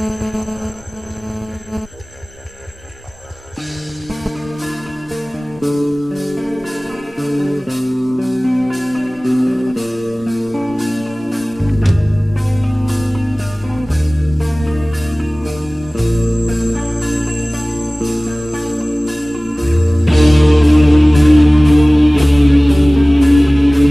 Thank you.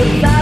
the.